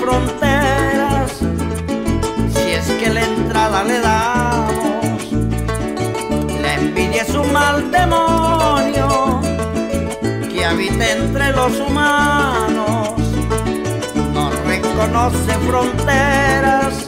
fronteras, si es que la entrada le damos. La envidia es un mal demonio que habita entre los humanos, no reconoce fronteras,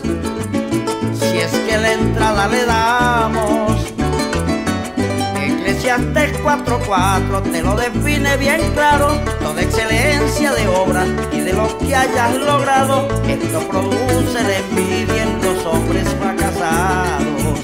Eclesiastes 4.4 te lo define bien claro, toda excelencia de obra y de lo que hayas logrado, esto produce la envidia en los hombres fracasados.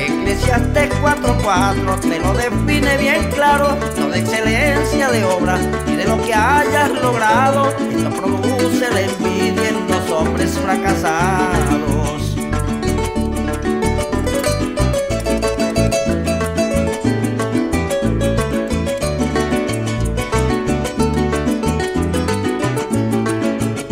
Eclesiastes 4.4 te lo define bien claro, toda excelencia de obra y de lo que hayas logrado, esto produce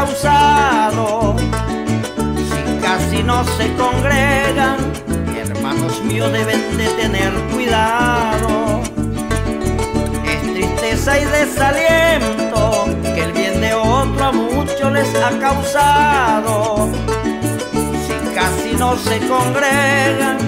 Si casi no se congregan, hermanos míos deben de tener cuidado. Es tristeza y desaliento que el bien de otro a muchos les ha causado. Si casi no se congregan,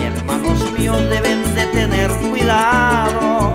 hermanos míos deben de tener cuidado.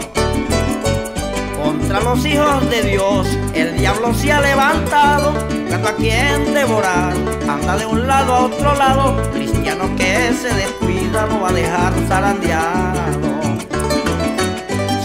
Contra los hijos de Dios el diablo se ha levantado, a quien devorar. Anda de un lado a otro lado, cristiano que se descuida no va a dejar zarandeado.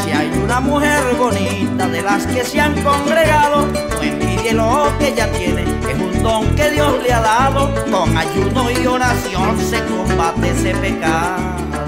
Si hay una mujer bonita de las que se han congregado, no envidie lo que ella tiene, es un don que Dios le ha dado. Con ayuno y oración se combate ese pecado.